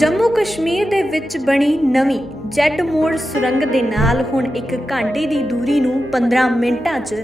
ਜੰਮੂ ਕਸ਼ਮੀਰ ਦੇ ਵਿੱਚ ਬਣੀ ਨਵੀਂ ਜੈਡ ਮੋੜ ਸੁਰੰਗ ਦੇ ਨਾਲ ਹੁਣ ਇੱਕ ਘੰਟੇ ਦੀ ਦੂਰੀ ਨੂੰ 15 ਮਿੰਟਾਂ 'ਚ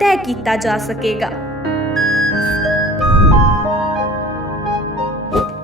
ਤੈਅ ਕੀਤਾ ਜਾ ਸਕੇਗਾ।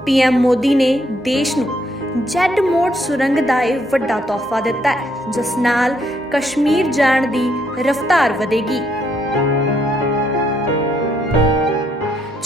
ਪੀਐਮ ਮੋਦੀ ਨੇ ਦੇਸ਼ ਨੂੰ ਜੈਡ ਮੋੜ ਸੁਰੰਗ ਦਾ ਇਹ ਵੱਡਾ ਤੋਹਫਾ ਦਿੱਤਾ ਹੈ, ਜਿਸ ਨਾਲ ਕਸ਼ਮੀਰ ਜਾਣ ਦੀ ਰਫ਼ਤਾਰ ਵਧੇਗੀ।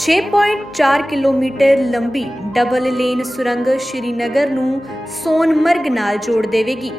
6.4 ਕਿਲੋਮੀਟਰ ਲੰਬੀ ਡਬਲ ਲੇਨ ਸੁਰੰਗ ਸ਼੍ਰੀਨਗਰ ਨੂੰ ਸੋਨਮਰਗ ਨਾਲ ਜੋੜ ਦੇਵੇਗੀ।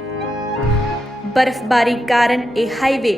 ਬਰਫ਼ਬਾਰੀ ਕਾਰਨ ਇਹ ਹਾਈਵੇ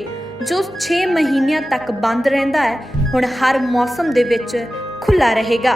ਜੋ 6 ਮਹੀਨਿਆਂ ਤੱਕ ਬੰਦ ਰਹਿੰਦਾ ਹੈ, ਹੁਣ ਹਰ ਮੌਸਮ ਦੇ ਵਿੱਚ ਖੁੱਲਾ ਰਹੇਗਾ।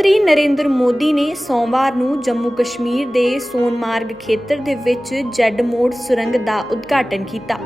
ਮੰਤਰੀ ਨਰਿੰਦਰ ਮੋਦੀ ਨੇ ਸੋਮਵਾਰ ਨੂੰ ਜੰਮੂ ਕਸ਼ਮੀਰ ਦੇ ਸੋਨਮਾਰਗ ਖੇਤਰ ਦੇ ਵਿੱਚ ਜੈਡ ਮੋੜ ਸੁਰੰਗ ਦਾ ਉਦਘਾਟਨ ਕੀਤਾ।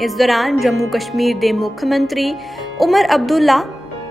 ਇਸ ਦੌਰਾਨ ਜੰਮੂ ਕਸ਼ਮੀਰ ਦੇ ਮੁੱਖ ਮੰਤਰੀ ਉਮਰ ਅਬਦੁੱਲਾ,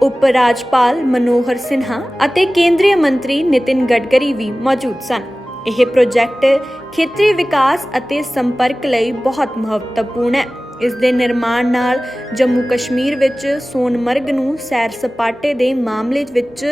ਉਪ ਰਾਜਪਾਲ ਮਨੋਹਰ ਸਿਨਹਾ ਅਤੇ ਕੇਂਦਰੀ ਮੰਤਰੀ ਨਿਤਿਨ ਗਡਕਰੀ ਵੀ ਮੌਜੂਦ ਸਨ। ਇਹ ਪ੍ਰੋਜੈਕਟ ਖੇਤਰੀ ਵਿਕਾਸ ਅਤੇ ਸੰਪਰਕ ਲਈ ਬਹੁਤ ਮਹੱਤਵਪੂਰਨ ਹੈ। ਇਸ ਦੇ ਨਿਰਮਾਣ ਨਾਲ ਜੰਮੂ ਕਸ਼ਮੀਰ ਵਿੱਚ ਸੋਨਮਰਗ ਨੂੰ ਸੈਰ ਸਪਾਟੇ ਦੇ ਮਾਮਲੇ ਵਿੱਚ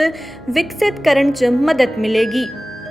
ਵਿਕਸਿਤ ਕਰਨ 'ਚ ਮਦਦ ਮਿਲੇਗੀ।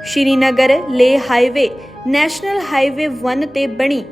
ਸ਼੍ਰੀਨਗਰ ਲੇ ਹਾਈਵੇ, ਨੈਸ਼ਨਲ ਹਾਈਵੇ 1 ਤੇ ਬਣੀ।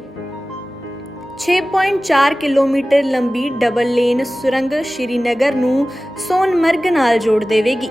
6.4 ਕਿਲੋਮੀਟਰ ਲੰਬੀ ਡਬਲ ਲੇਨ ਸੁਰੰਗ ਸ਼੍ਰੀਨਗਰ ਨੂੰ ਸੋਨਮਰਗ ਨਾਲ ਜੋੜ ਦੇਵੇਗੀ।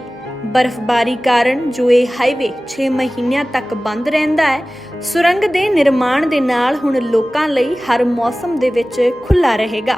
ਬਰਫ਼ਬਾਰੀ ਕਾਰਨ ਜੋ ਇਹ ਹਾਈਵੇ 6 ਮਹੀਨਿਆਂ ਤੱਕ ਬੰਦ ਰਹਿੰਦਾ ਹੈ, ਸੁਰੰਗ ਦੇ ਨਿਰਮਾਣ ਦੇ ਨਾਲ ਹੁਣ ਲੋਕਾਂ ਲਈ ਹਰ ਮੌਸਮ ਦੇ ਵਿੱਚ ਖੁੱਲਾ ਰਹੇਗਾ।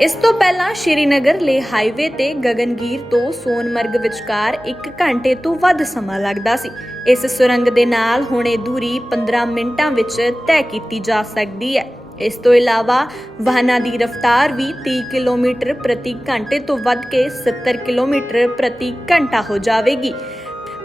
ਇਸ ਤੋਂ ਪਹਿਲਾਂ ਸ਼੍ਰੀਨਗਰ ਲੇ ਹਾਈਵੇ ਤੇ ਗਗਨਗੀਰ ਤੋਂ ਸੋਨਮਰਗ ਵਿਚਕਾਰ 1 ਘੰਟੇ ਤੋਂ ਵੱਧ ਸਮਾਂ ਲੱਗਦਾ ਸੀ। ਇਸ ਸੁਰੰਗ ਦੇ ਨਾਲ ਹੁਣ ਇਹ ਦੂਰੀ 15 ਮਿੰਟਾਂ ਵਿੱਚ ਤੈਅ ਕੀਤੀ ਜਾ ਸਕਦੀ ਹੈ। ਇਸ ਤੋਂ ਇਲਾਵਾ ਵਾਹਨਾਂ ਦੀ ਰਫ਼ਤਾਰ ਵੀ 30 ਕਿਲੋਮੀਟਰ ਪ੍ਰਤੀ ਘੰਟੇ ਤੋਂ ਵੱਧ ਕੇ 70 ਕਿਲੋਮੀਟਰ ਪ੍ਰਤੀ ਘੰਟਾ ਹੋ ਜਾਵੇਗੀ।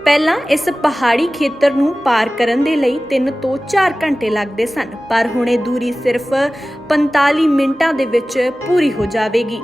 ਪਹਿਲਾਂ ਇਸ ਪਹਾੜੀ ਖੇਤਰ ਨੂੰ ਪਾਰ ਕਰਨ ਦੇ ਲਈ 3 ਤੋਂ 4 ਘੰਟੇ ਲੱਗਦੇ ਸਨ, ਪਰ ਹੁਣ ਇਹ ਦੂਰੀ ਸਿਰਫ 45 ਮਿੰਟਾਂ ਦੇ ਵਿੱਚ ਪੂਰੀ ਹੋ ਜਾਵੇਗੀ।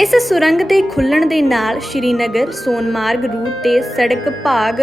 ਇਸ ਸੁਰੰਗ ਦੇ ਖੁੱਲਣ ਦੇ ਨਾਲ ਸ਼੍ਰੀਨਗਰ, ਸੋਨਮਾਰਗ ਰੂਟ ਤੇ ਸੜਕ ਭਾਗ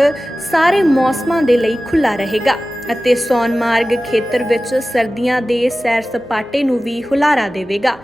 ਸਾਰੇ ਮੌਸਮਾਂ ਦੇ ਲਈ ਖੁੱਲਾ ਰਹੇਗਾ ਅਤੇ ਸੋਨਮਾਰਗ ਖੇਤਰ ਵਿੱਚ ਸਰਦੀਆਂ ਦੇ ਸੈਰ ਸਪਾਟੇ ਨੂੰ ਵੀ ਹੁਲਾਰਾ ਦੇਵੇਗਾ।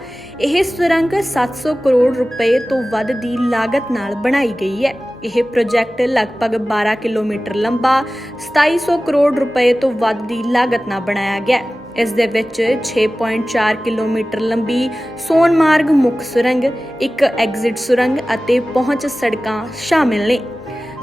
ਇਹ ਸੁਰੰਗ 700 ਕਰੋੜ ਰੁਪਏ ਤੋਂ ਵੱਧ ਦੀ ਲਾਗਤ ਨਾਲ ਬਣਾਈ ਗਈ ਹੈ। ਇਹ ਪ੍ਰੋਜੈਕਟ ਲਗਭਗ 12 ਕਿਲੋਮੀਟਰ ਲੰਬਾ 2700 ਕਰੋੜ ਰੁਪਏ ਤੋਂ ਵੱਧ ਦੀ ਲਾਗਤ ਨਾਲ ਬਣਾਇਆ ਗਿਆ ਹੈ। ਇਸ ਦੇ ਵਿੱਚ 6.4 ਕਿਲੋਮੀਟਰ ਲੰਬੀ ਸੋਨਮਾਰਗ ਮੁੱਖ ਸੁਰੰਗ, ਇੱਕ ਐਗਜ਼ਿਟ ਸੁਰੰਗ ਅਤੇ ਪਹੁੰਚ ਸੜਕਾਂ ਸ਼ਾਮਿਲ ਨੇ।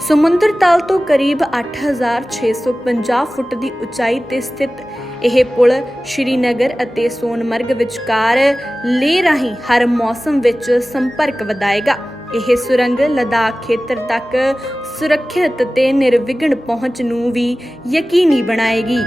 ਸਮੁੰਦਰ ਤਲ ਤੋਂ ਕਰੀਬ 8650 ਫੁੱਟ ਦੀ ਉਚਾਈ ਤੇ ਸਥਿਤ ਇਹ ਪੁਲ ਸ਼੍ਰੀਨਗਰ ਅਤੇ ਸੋਨਮਰਗ ਵਿਚਕਾਰ ਲੇ ਰਾਹੀਂ ਹਰ ਮੌਸਮ ਵਿੱਚ ਸੰਪਰਕ ਵਧਾਏਗਾ। ਇਹ ਸੁਰੰਗ ਲਦਾਖ ਖੇਤਰ ਤੱਕ ਸੁਰੱਖਿਅਤ ਤੇ ਨਿਰਵਿਘਨ ਪਹੁੰਚ ਨੂੰ ਵੀ ਯਕੀਨੀ ਬਣਾਏਗੀ।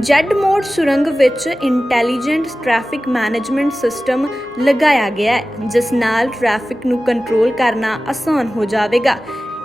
ਜੈਡ ਮੋਡ ਸੁਰੰਗ ਵਿੱਚ ਇੰਟੈਲੀਜੈਂਟ ਟ੍ਰੈਫਿਕ ਮੈਨੇਜਮੈਂਟ ਸਿਸਟਮ ਲਗਾਇਆ ਗਿਆ ਹੈ, ਜਿਸ ਨਾਲ ਟ੍ਰੈਫਿਕ ਨੂੰ ਕੰਟਰੋਲ ਕਰਨਾ ਆਸਾਨ ਹੋ ਜਾਵੇਗਾ।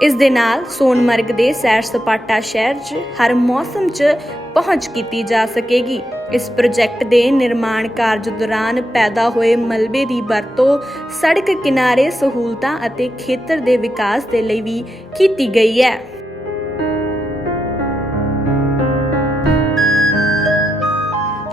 ਇਸ ਦੇ ਨਾਲ ਸੋਨਮਰਗ ਦੇ ਸੈਰ ਸਪਾਟਾ ਸ਼ਹਿਰ 'ਚ ਹਰ ਮੌਸਮ 'ਚ ਪਹੁੰਚ ਕੀਤੀ ਜਾ ਸਕੇਗੀ। ਇਸ ਪ੍ਰੋਜੈਕਟ ਦੇ ਨਿਰਮਾਣ ਕਾਰਜ ਦੌਰਾਨ ਪੈਦਾ ਹੋਏ ਮਲਬੇ ਦੀ ਵਰਤੋਂ, ਸੜਕ ਕਿਨਾਰੇ ਸਹੂਲਤਾਂ ਅਤੇ ਖੇਤਰ ਦੇ ਵਿਕਾਸ ਦੇ ਲਈ ਵੀ ਕੀਤੀ ਗਈ ਹੈ।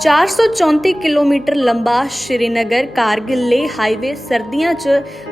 434 ਕਿਲੋਮੀਟਰ ਲੰਬਾ ਸ਼੍ਰੀਨਗਰ ਕਾਰਗਿਲ ਲੇ ਹਾਈਵੇ ਸਰਦੀਆਂ 'ਚ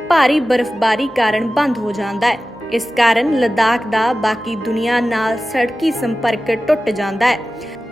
ਭਾਰੀ ਬਰਫ਼ਬਾਰੀ ਕਾਰਨ ਬੰਦ ਹੋ ਜਾਂਦਾ ਹੈ। ਇਸ ਕਾਰਨ ਲਦਾਖ ਦਾ ਬਾਕੀ ਦੁਨੀਆ ਨਾਲ ਸੜਕੀ ਸੰਪਰਕ ਟੁੱਟ ਜਾਂਦਾ ਹੈ।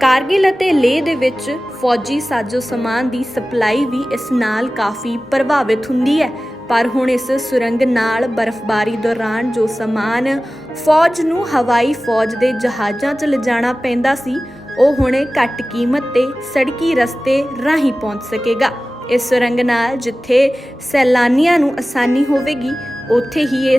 ਕਾਰਗਿਲ ਅਤੇ ਲੇਹ ਦੇ ਵਿੱਚ ਫੌਜੀ ਸਾਜੋ ਸਮਾਨ ਦੀ ਸਪਲਾਈ ਵੀ ਇਸ ਨਾਲ ਕਾਫੀ ਪ੍ਰਭਾਵਿਤ ਹੁੰਦੀ ਹੈ। ਪਰ ਹੁਣ ਇਸ ਸੁਰੰਗ ਨਾਲ ਬਰਫ਼ਬਾਰੀ ਦੌਰਾਨ ਜੋ ਸਮਾਨ ਫੌਜ ਨੂੰ ਹਵਾਈ ਫੌਜ ਦੇ ਜਹਾਜ਼ਾਂ 'ਚ ਲਿਜਾਣਾ ਪੈਂਦਾ ਸੀ ਉਹ ਹੁਣ ਘੱਟ ਕੀਮਤ ਤੇ ਸੜਕੀ ਰਸਤੇ ਰਾਹੀਂ ਪਹੁੰਚ ਸਕੇਗਾ। ਇਸ ਸੁਰੰਗ ਨਾਲ ਜਿੱਥੇ ਸੈਲਾਨੀਆਂ ਨੂੰ ਆਸਾਨੀ ਹੋਵੇਗੀ, ਉੱਥੇ ਹੀ ਇਹ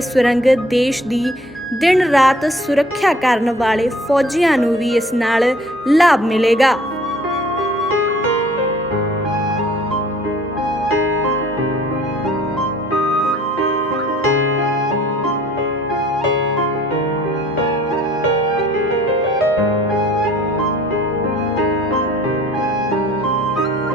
ਸੁਰੰਗ ਦੇਸ਼ ਦੀ ਦਿਨ ਰਾਤ ਸੁਰੱਖਿਆ ਕਰਨ ਵਾਲੇ ਫੌਜੀਆਂ ਨੂੰ ਵੀ ਇਸ ਨਾਲ ਲਾਭ ਮਿਲੇਗਾ।